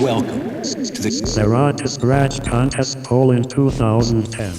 Welcome to the Serato Scratch Contest Poland 2010.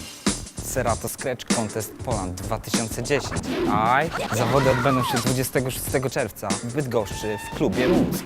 Serato Scratch Contest Poland 2010. Aj, zawody odbędą się 26 czerwca w Bydgoszczy w klubie Mózg.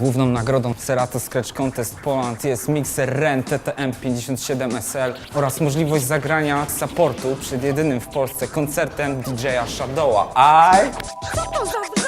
Główną nagrodą Serato Scratch Contest Poland jest mikser REN TTM 57 SL oraz możliwość zagrania supportu przed jedynym w Polsce koncertem DJ-a Shadowa. Aj! Co to za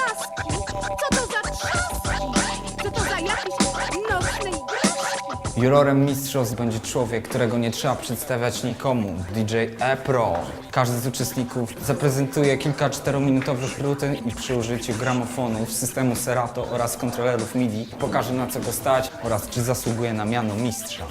Jurorem mistrzostw będzie człowiek, którego nie trzeba przedstawiać nikomu, DJ E-Pro. Każdy z uczestników zaprezentuje kilka czterominutowych rutyn i przy użyciu gramofonów, systemu Serato oraz kontrolerów MIDI pokaże na co go stać oraz czy zasługuje na miano mistrza.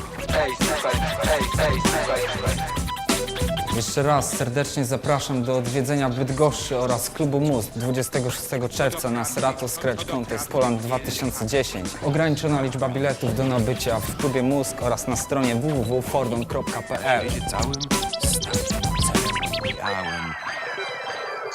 Jeszcze raz serdecznie zapraszam do odwiedzenia Bydgoszczy oraz klubu Mózg 26 czerwca na Serato Scratch Contest Poland 2010. Ograniczona liczba biletów do nabycia w klubie Mózg oraz na stronie www.fordon.pl.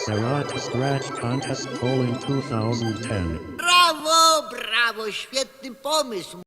Serato Scratch Contest Poland 2010. Brawo, brawo, świetny pomysł.